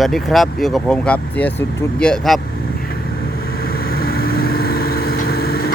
วัสดีครับ อยู่กับผมครับเสียสุดทุนเยอะครับ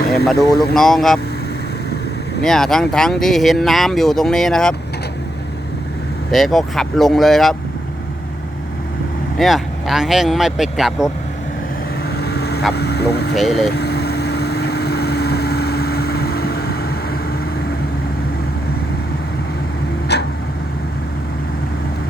นี่มาดูลูกน้องครับ เนี่ยทั้งทั้งที่เห็นน้ำอยู่ตรงนี้นะครับ แต่ก็ขับลงเลยครับ เนี่ยทางแห้งไม่ไปกลับรถ ขับลงเฉยเลย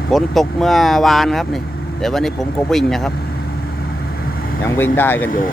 ฝนตกเมื่อวานครับนี่ แต่วันนี้ผมก็วิ่งนะครับ ยังวิ่งได้กันอยู่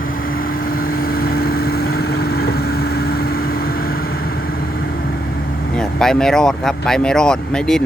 เนี่ยไปไม่รอดครับ ไปไม่รอดไม่ดิ้น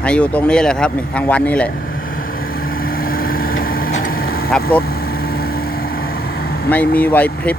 ให้อยู่ตรงนี้แหละครับนี่ทางวันนี้แหละขับรถไม่มีไวพริบ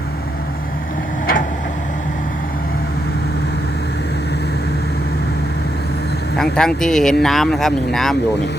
ทั้งทั้งที่เห็นน้ำนะครับนี่น้ำอยู่นี่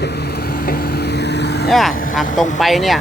เนี่ยหักตรงไปเนี่ย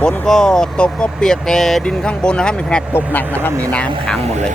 ฝนก็ตกก็เปียกแต่ดินข้างบนนะครับมีขนาดตกหนักนะครับมีน้ำขังหมดเลย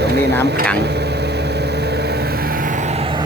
ตรงนี้น้ำขัง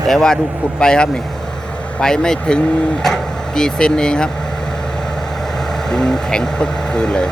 แต่ว่าดูขุดไปครับนี่ ไปไม่ถึงกี่เซนเองครับดินแข็งปึ๊กคืนเลย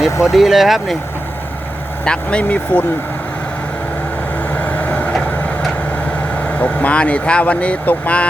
นี่พอดีเลยครับนี่ ดักไม่มีฝุ่นตกมานี่ถ้าวันนี้ตกมา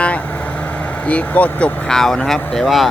อีกก็จบข่าวนะครับ แต่ว่า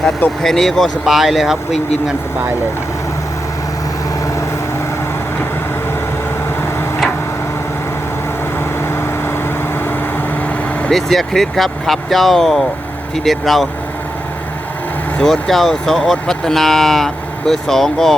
ถ้าตกแค่นี้ก็สบายเลยครับ วิ่งดินกันสบายเลยดิเสียคริสครับ ขับเจ้าที่เด็ดเรา ส่วนเจ้าโสอดพัฒนา บอร์สองก็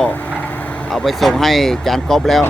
เอาไปส่งให้จานก๊อบแล้ว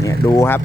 เนี่ยดูครับ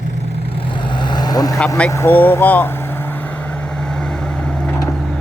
คนขับไมโครก็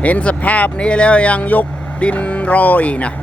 เห็นสภาพนี้แล้วยังยกดินรออีกนะ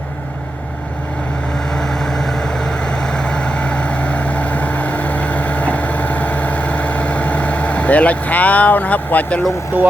แต่ละเช้านะครับกว่าจะลงตัว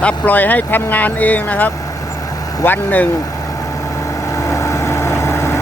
ถ้าปล่อยให้ทำงานเองนะครับ วันหนึ่ง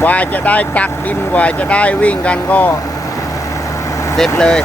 กว่าจะได้ตักดินกว่าจะได้วิ่งกันก็ เสร็จเลย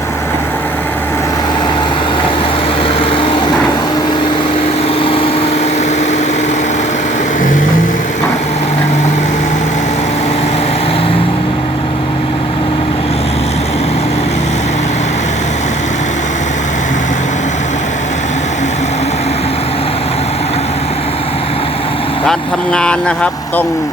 การทำงานนะครับต้อง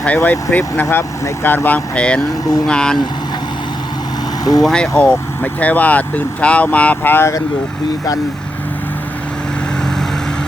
ใช้ไว้พริบนะครับ ในการวางแผนดูงาน ดูให้ออก ไม่ใช่ว่าตื่นเช้ามาพากันอยู่คุยกัน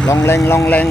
ลองเลงลองเลง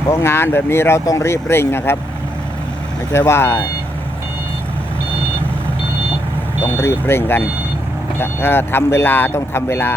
เพราะงานแบบนี้เราต้องรีบเร่งนะครับ ไม่ใช่ว่า ต้องรีบเร่งกัน ถ้าถ้าทำเวลาต้องทำเวลา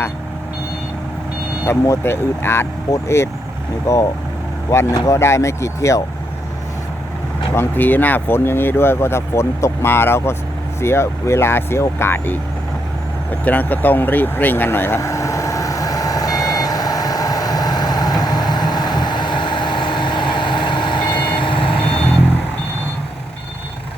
ถ้ามัวแต่อืดอาดโปดเอ็ดนี่ก็วันหนึ่งก็ได้ไม่กี่เที่ยว บางทีหน้าฝนอย่างนี้ด้วย ก็ถ้าฝนตกมาเราก็เสียเวลาเสียโอกาสอีก เพราะฉะนั้นก็ต้องรีบเร่งกันหน่อยครับ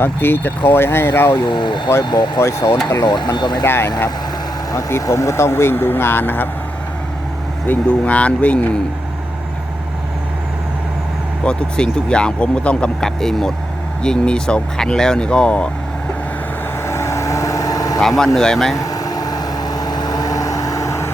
บางทีจะคอยให้เราอยู่คอยบอกคอยสอนตลอดมันก็ไม่ได้นะครับ บางทีผมก็ต้องวิ่งดูงานนะครับ วิ่งดูงานวิ่ง ก็ทุกสิ่งทุกอย่างผมก็ต้องกำกับเองหมด ยิ่งมีสองคันแล้วนี่ก็ ถามว่าเหนื่อยไหม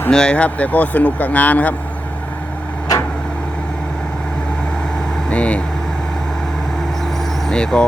เหนื่อยครับ แต่ก็สนุกกับงานครับ นี่ นี่ก็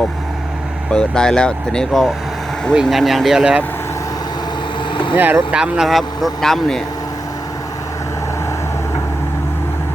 เปิดได้แล้ว ทีนี้ก็วิ่งกันอย่างเดียวเลยครับ เนี่ยรถดำนะครับ รถดำเนี่ย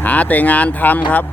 หาแต่งานทำครับ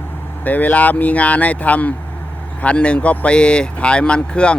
แต่เวลามีงานให้ทำคันหนึ่งก็ไปถ่ายมันเครื่อง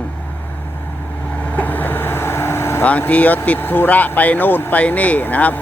บางทีก็ติดธุระไปโน่นไปนี่นะครับ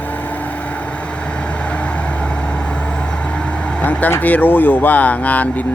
ทั้งทั้งที่รู้อยู่ว่างานดิน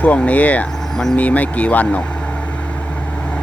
ช่วงนี้มันมีไม่กี่วันหรอก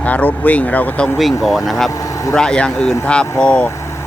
ถ้ารถวิ่งเราก็ต้องวิ่งก่อนนะครับ ธุระอย่างอื่นถ้าพอ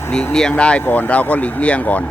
หลีกเลี่ยงได้ก่อน เราก็หลีกเลี่ยงก่อน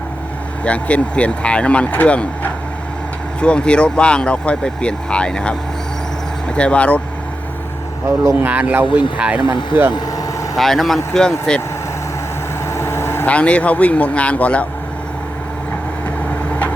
อย่างเช่นเปลี่ยนถ่ายน้ำมันเครื่อง ช่วงที่รถว่างเราค่อยไปเปลี่ยนถ่ายนะครับ ไม่ใช่ว่ารถเราลงงานเราวิ่งถ่ายน้ำมันเครื่อง ถ่ายน้ำมันเครื่องเสร็จ ทางนี้เขาวิ่งหมดงานก่อนแล้ว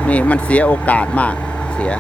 นี่มันเสียโอกาสมากเสีย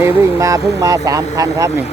นี่วิ่งมาเพิ่งมาสามคันครับนี่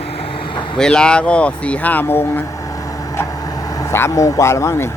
เวลาก็สี่ห้าโมงนะสามโมงกว่าแล้วมั้งนี่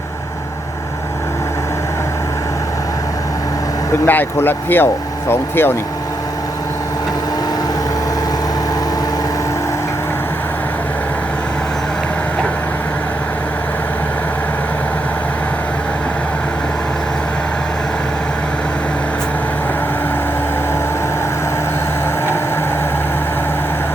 เพิ่งได้คนละเที่ยวสองเที่ยวนี่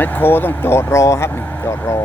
แมคโครต้องจอดรอครับนี่จอดรอ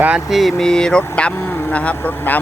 การที่มีรถดำนะครับ รถด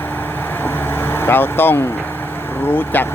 ำเราต้องรู้จัก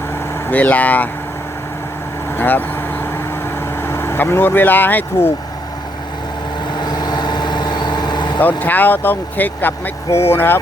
เวลานะครับคำนวณเวลาให้ถูก ตอนเช้าต้องเช็คกับแมคโครนะครับ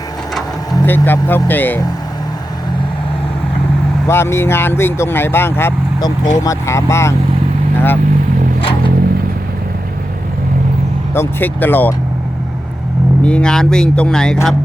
เช็คกับเท่าแก่ ว่ามีงานวิ่งตรงไหนบ้างครับ ต้องโทรมาถามบ้างนะครับ ต้องเช็คตลอด มีงานวิ่งตรงไหนครับ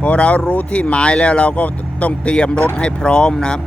พอเรารู้ที่หมายแล้วเราก็ต้องเตรียมรถให้พร้อมนะครับ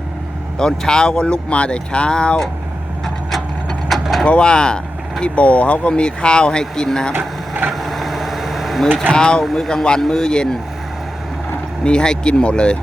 ตอนเช้าก็ลุกมาแต่เช้า เพราะว่าที่โบเขาก็มีข้าวให้กินนะครับ มื้อเช้า มื้อกลางวัน มื้อเย็น มีให้กินหมดเลย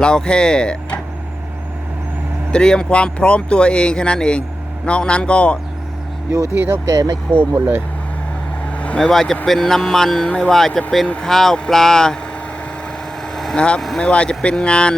เราแค่ เตรียมความพร้อมตัวเองแค่นั้นเอง นอกนั้นก็อยู่ที่เท่าแก่ไม่โคมหมดเลย ไม่ว่าจะเป็นน้ำมัน ไม่ว่าจะเป็นข้าวปลานะครับ ไม่ว่าจะเป็นงาน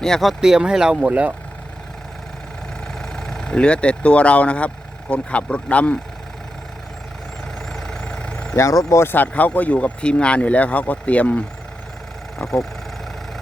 เนี่ยเขาเตรียมให้เราหมดแล้ว เหลือแต่ตัวเรานะครับ คนขับรถดำ อย่างรถบริษัทเขาก็อยู่กับทีมงานอยู่แล้วเขาก็เตรียมเขาก็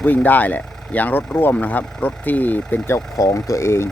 วิ่งได้แหละ อย่างรถร่วมนะครับ รถที่เป็นเจ้าของตัวเอง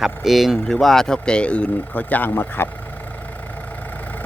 ขับเองหรือว่าเท่าแก่อื่นเขาจ้างมาขับ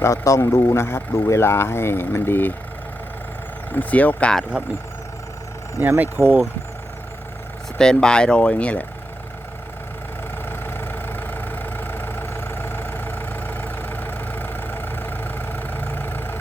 เราต้องดูนะครับ ดูเวลาให้มันดี มันเสียโอกาสครับนี่เนี่ยไม่โคสแตนบายรออย่างนี้แหละ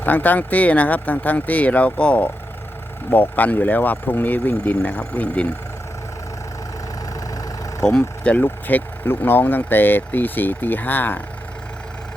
ทั้งทั้งที่นะครับ ทั้งทั้งที่เราก็บอกกันอยู่แล้วว่าพรุ่งนี้วิ่งดินนะครับ วิ่งดิน ผมจะลุกเช็คลูกน้องตั้งแต่ตีสี่ตีห้า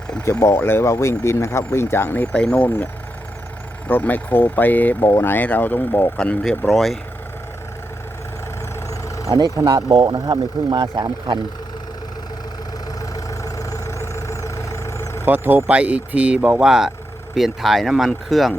ผมจะบอกเลยว่าวิ่งดินนะครับ วิ่งจากนี้ไปโน่นเนี่ยรถไมโครไปบ่อไหนเราต้องบอกกันเรียบร้อย อันนี้ขนาดบอกนะครับนี่เพิ่งมาสามคัน พอโทรไปอีกทีบอกว่า เปลี่ยนถ่ายน้ำมันเครื่อง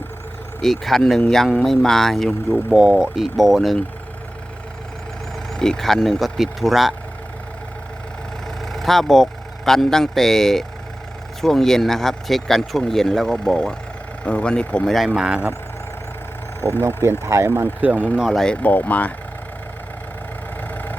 อีกคันหนึ่งยังไม่มาอยู่อยู่บ่ออีกบ่อหนึ่งอีกคันหนึ่งก็ติดธุระ ถ้าบอกกันตั้งแต่ช่วงเย็นนะครับ เช็คกันช่วงเย็นแล้วก็บอกว่าเออวันนี้ผมไม่ได้มาครับ ผมต้องเปลี่ยนถ่ายน้ำมันเครื่องผมต้ออะไรบอกมา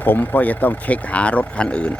ผมก็จะต้องเช็คหารถคันอื่น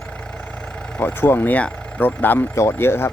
เพราะช่วงเนี้ยรถดำจอดเยอะครับ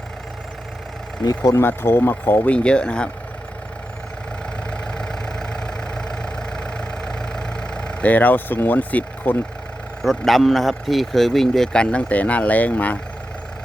มีคนมาโทรมาขอวิ่งเยอะนะครับ แต่เราสงวนสิทธิ์คนรถดำนะครับ ที่เคยวิ่งด้วยกันตั้งแต่หน้าแรงมา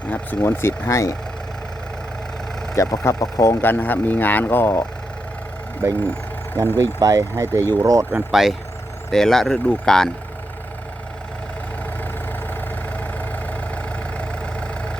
นะครับ สงวนสิทธิ์ให้ จะประคับประคองกันนะครับ มีงานก็แบ่งกันวิ่งไปให้แต่อยู่รอดกันไป แต่ละฤดูกาล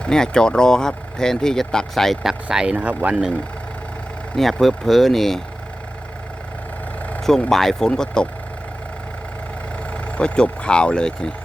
เนี่ยจอดรอครับ แทนที่จะตักใส่ตักใส่นะครับ วันหนึ่ง เนี่ยเพอเพอนี่ ช่วงบ่ายฝนก็ตก ก็จบข่าวเลยทีนี้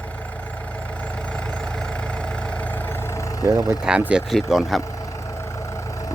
เดี๋ยวต้องไปถามเสียคริสก่อนครับ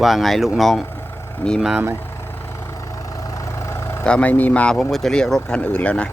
ว่าไงลูกน้องมีมาไหมถ้าไม่มีมาผมก็จะเรียกรถคันอื่นแล้วนะ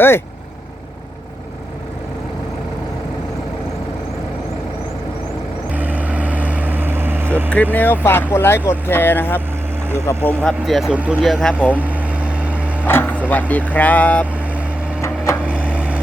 เฮ้ย สุดคลิปนี้ก็ฝากกดไลค์กดแชร์นะครับ อยู่กับผมครับเจียสุนทุนเยอะครับผม สวัสดีครับ